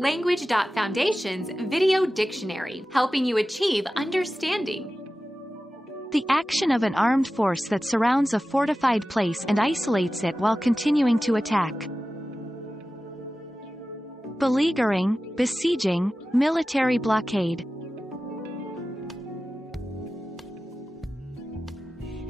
Language.Foundation's Video Dictionary, helping you achieve understanding. The action of an armed force that surrounds a fortified place and isolates it while continuing to attack. Beleaguering, besieging, military blockade.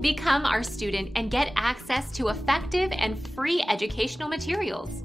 Become our student and get access to effective and free educational materials.